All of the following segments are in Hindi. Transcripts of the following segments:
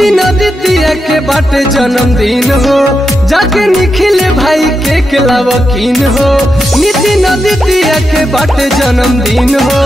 के बाटे जन्मदिन हो। जाके निखिले भाई के केलावकीन हो। नितिन दितिया के बाटे जन्मदिन हो।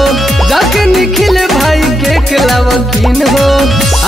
जाके निखिले भाई के केलावकीन हो।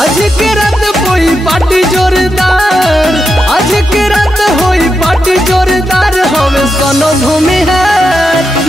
आज के रात कोई पार्टी जोरदार। आज के रात होई पार्टी जोरदार। हवे सनो भूमि है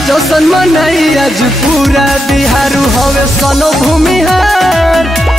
जसन मनाई आज पूरा बिहार। हवे सनो भूमि है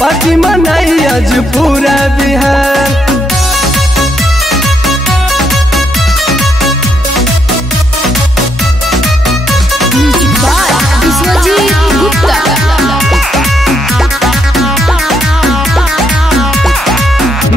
पार्टी मनाई आज पूरा बिहार।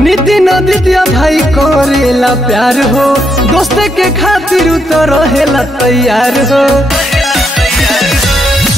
नितिन दितिया भाई करेला प्यार हो दोस्त के खातिर तो रहेला तैयार हो।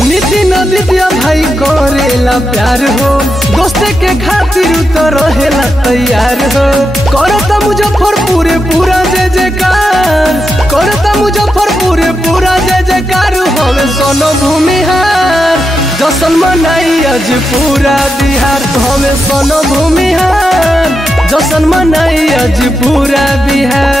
नितिन दितिया भाई करेला प्यार हो। दोस्त के खातिर तो रहेला तैयार हो। करता मुजफ्फरपुर पूरा जय जयकार करता मुजफ्फरपुर पूरा जय जयकार होवे सोनो भूमि हार। जसन मनाई आज पूरा बिहार होवे सोनो भूमि हार। जसन मनाई आज पूरा बिहार।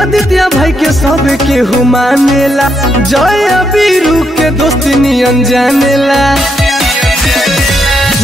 आदित्य भाई के सब के मानेला, जय अबीरू के दोस्ती नियन जानेला।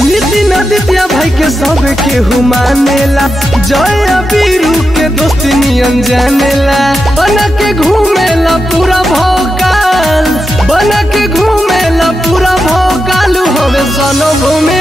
नितिन आदित्य भाई के सब के मानेला, जय अबीरू के दोस्ती नियन जानेला। बना के घूमेला पूरा भोकाल बना के घूमेला पूरा भोकाल, होवे सनो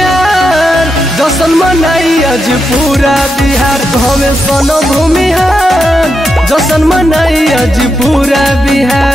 हार। जसन मनाई आज पूरा बिहार, होवे सनो भूमि हार। जसन मनाई आज पूरा बिहार।